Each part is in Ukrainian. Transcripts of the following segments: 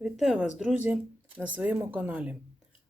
Вітаю вас, друзі, на своєму каналі.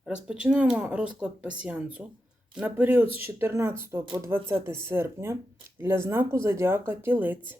Розпочинаємо розклад пасіянсу на період з 14 по 20 серпня для знаку Зодіака Тілець.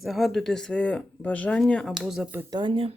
Загадуйте своє бажання або запитання.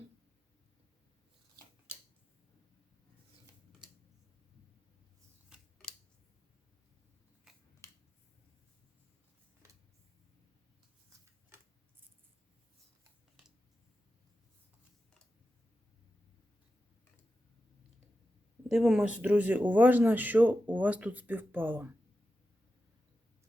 Дивимось, друзі, уважно, що у вас тут співпало.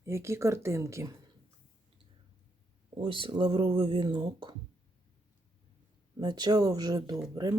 Які картинки? Ось лавровий вінок. Начало вже добре.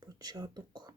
Початок.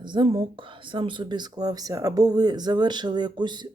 Замок сам собі склався. Або ви завершили якусь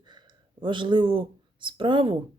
важливу справу,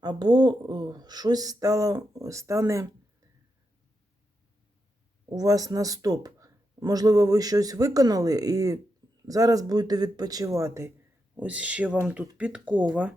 або щось стало, стане у вас на стоп. Можливо, ви щось виконали і Зараз будете відпочивати. Ось ще вам тут підкова.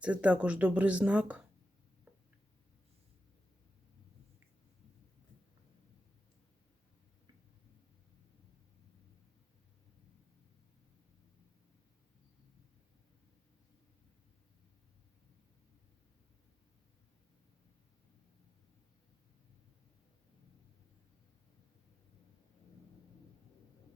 Це також добрий знак.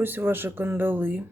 Ось ваші кандали.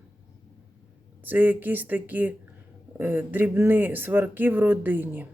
Це якісь такі е, дрібні сварки в родині.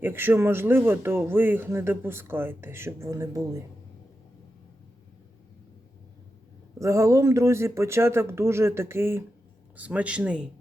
Якщо можливо, то ви їх не допускайте, щоб вони були. Загалом, друзі, початок дуже такий смачний.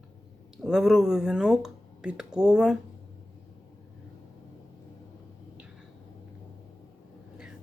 Лавровий вінок, підкова.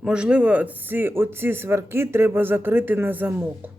Можливо, ці, оці сварки треба закрити на замок.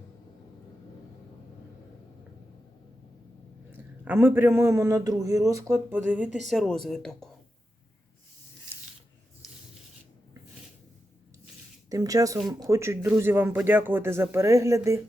А ми прямуємо на другий розклад, подивитися розвиток. Тим часом хочу, друзі, вам подякувати за перегляди.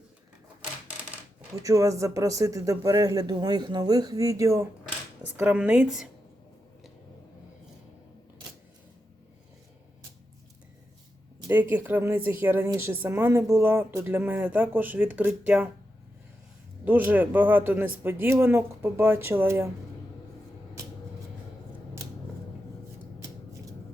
Хочу вас запросити до перегляду моїх нових відео з крамниць. В деяких крамницях я раніше сама не була, то для мене також відкриття. Дуже багато несподіванок побачила я.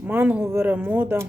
Манго, веремода,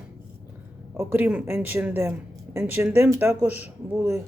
окрім Енчендем. Енчендем також були,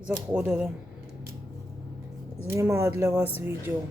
заходили. Знімала для вас відео.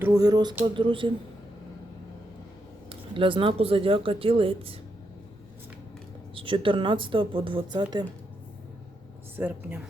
Другий розклад, друзі. Для знаку Зодіака Тілець з 14 по 20 серпня.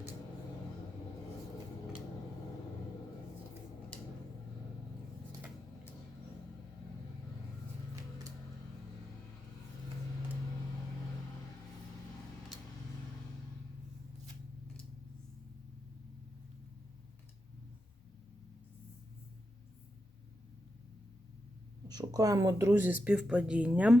Шукаємо, друзі, співпадіння.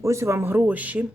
Ось вам гроші.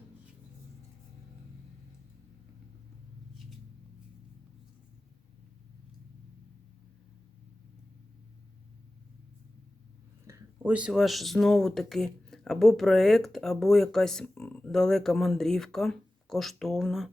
Ось ваш знову таки або проєкт, або якась далека мандрівка, коштовна,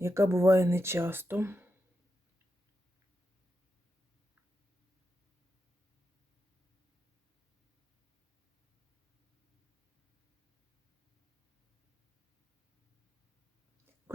яка буває нечасто.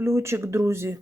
ключик, друзі.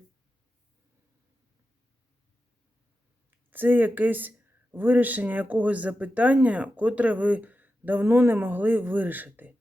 Це якесь вирішення якогось запитання, котре ви давно не могли вирішити.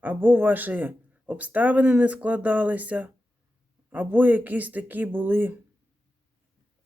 Або ваші обставини не складалися, або якісь такі були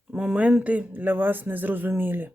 моменти для вас незрозумілі.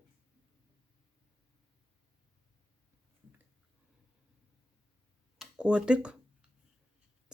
Котик.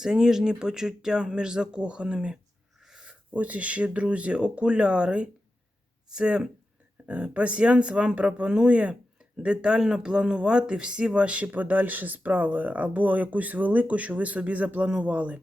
Це ніжні почуття між закоханими. Ось іще, друзі, окуляри. Це е, пасьянс вам пропонує детально планувати всі ваші подальші справи або якусь велику, що ви собі запланували.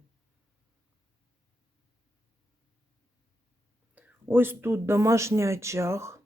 Ось тут домашній очаг.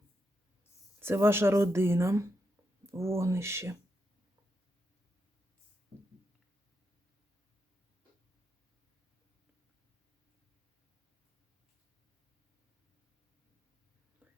Це ваша родина, вогнище.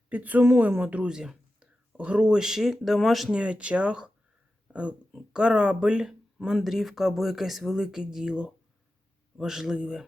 Підсумуємо, друзі. Гроші, домашній очаг, е, корабль, мандрівка або якесь велике діло важливе.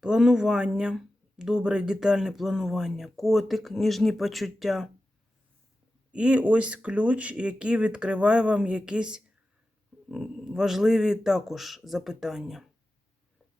Планування, добре детальне планування, котик, ніжні почуття. І ось ключ, який відкриває вам якісь важливі також запитання,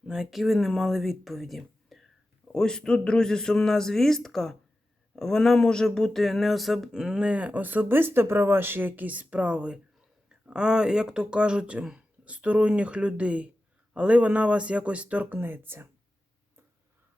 на які ви не мали відповіді. Ось тут, друзі, сумна звістка. Вона може бути не, особ... не особисто про ваші якісь справи, а, як то кажуть, сторонніх людей. Але вона вас якось торкнеться.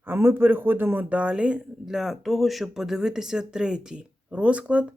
А ми переходимо далі для того, щоб подивитися третій розклад,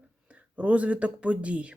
розвиток подій.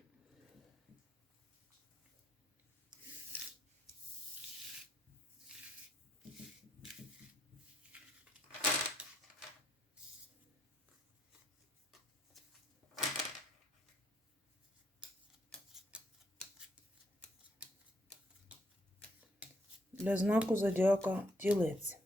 Для знаку зодіака тілець.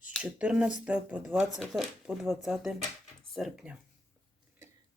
З 14 по 20, по 20 серпня.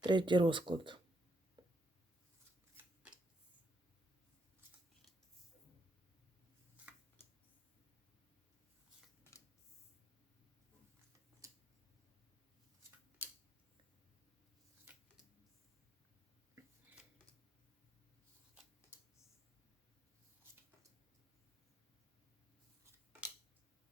Третій розклад.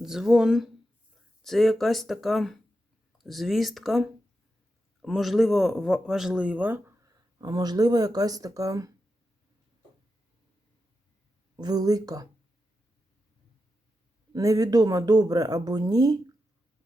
Дзвон це якась така звістка, можливо, важлива, а можливо, якась така велика. Невідомо добре або ні,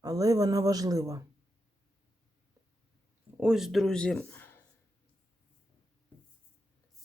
але вона важлива. Ось, друзі,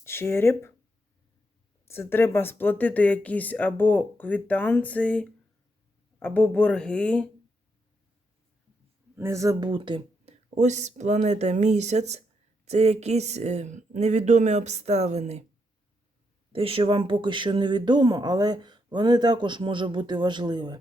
череп. Це треба сплатити якісь або квитанції, або борги. Не забути. Ось планета місяць. Це якісь е, невідомі обставини. Те, що вам поки що невідомо, але вони також можуть бути важливі.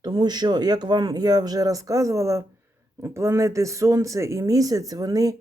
Тому що, як вам я вже розказувала, планети Сонце і місяць, вони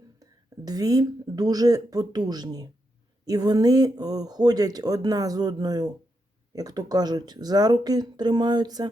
дві дуже потужні. І вони е, ходять одна з одною, як то кажуть, за руки тримаються,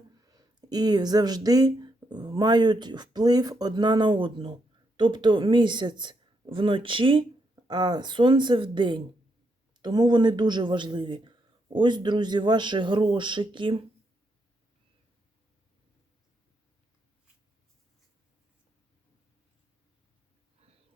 і завжди мають вплив одна на одну. Тобто місяць вночі, а сонце вдень. Тому вони дуже важливі. Ось, друзі, ваші грошики.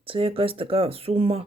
Це якась така сума,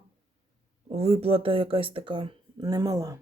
виплата якась така немала.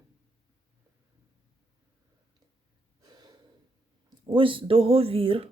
Ось договір.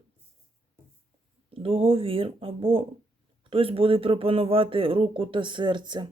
Договір, або хтось буде пропонувати руку та серце,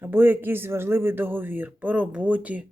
або якийсь важливий договір по роботі,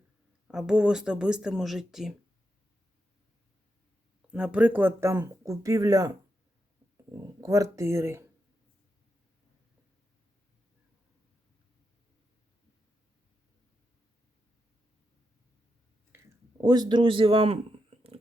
або в особистому житті. Наприклад, там купівля квартири. Ось, друзі, вам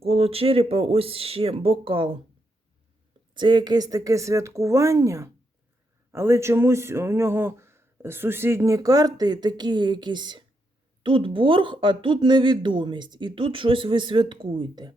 коло черепа ось ще бокал. Це якесь таке святкування, але чомусь у нього сусідні карти такі якісь. Тут борг, а тут невідомість. І тут щось ви святкуєте.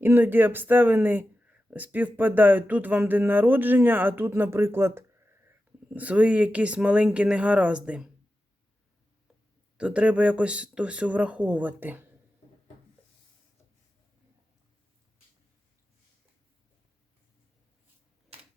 Іноді обставини співпадають. Тут вам день народження, а тут, наприклад, свої якісь маленькі негаразди. То треба якось то все враховувати.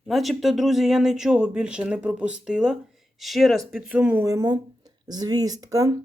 Начебто, друзі, я нічого більше не пропустила. Ще раз підсумуємо. Звістка,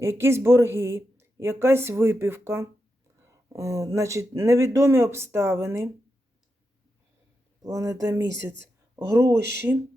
якісь борги, якась випівка, е, значить, невідомі обставини, планета місяць, гроші.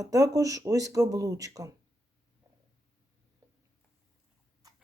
А також ось каблучка.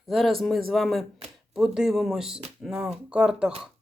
Зараз ми з вами подивимось на картах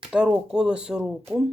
Таро колесо року.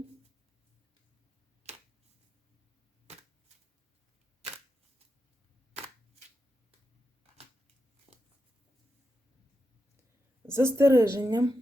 Застереження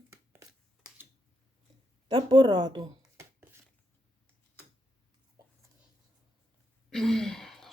та пораду.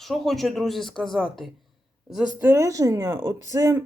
Що хочу, друзі, сказати? Застереження оце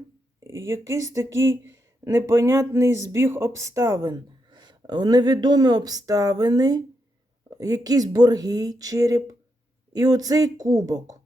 якийсь такий непонятний збіг обставин. Невідомі обставини, якісь борги, череп. І оцей кубок.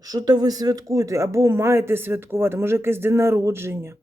Що то ви святкуєте, або маєте святкувати, може якесь день народження.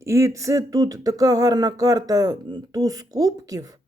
І це тут така гарна карта туз кубків,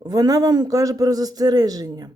вона вам каже про застереження.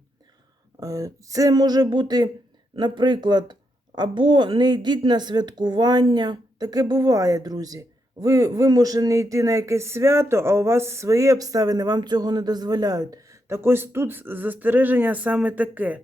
Е, Це може бути, наприклад, або не йдіть на святкування. Таке буває, друзі. Ви вимушені йти на якесь свято, а у вас свої обставини вам цього не дозволяють. Так ось тут застереження саме таке,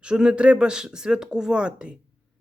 що не треба святкувати.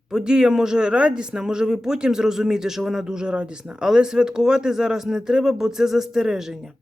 Подія може радісна, може ви потім зрозумієте, що вона дуже радісна, але святкувати зараз не треба, бо це застереження.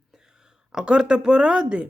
А карта поради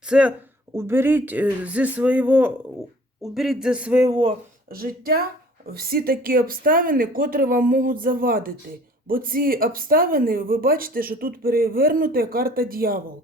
це уберіть е, зі свого, уберіть зі свого життя всі такі обставини, котрі вам можуть завадити. Бо ці обставини, ви бачите, що тут перевернута карта дьявол.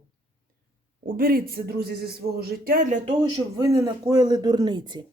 Уберіть це, друзі, зі свого життя для того, щоб ви не накоїли дурниці.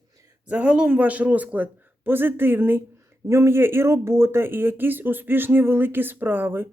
Загалом ваш розклад позитивний, в ньому є і робота, і якісь успішні великі справи.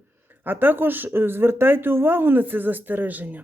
А також е, звертайте увагу на це застереження,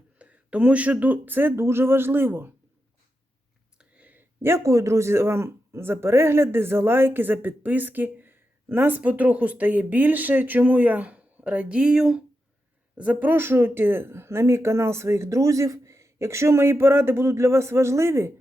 тому що це дуже важливо. Дякую, друзі, вам за перегляди, за лайки, за підписки. Нас потроху стає більше, чому я радію. Запрошуйте на мій канал своїх друзів. Якщо мої поради будуть для вас важливі,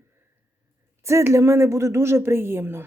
це для мене буде дуже приємно.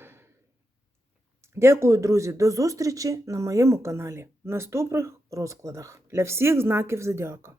Дякую, друзі, до зустрічі на моєму каналі в наступних розкладах для всіх знаків зодіака.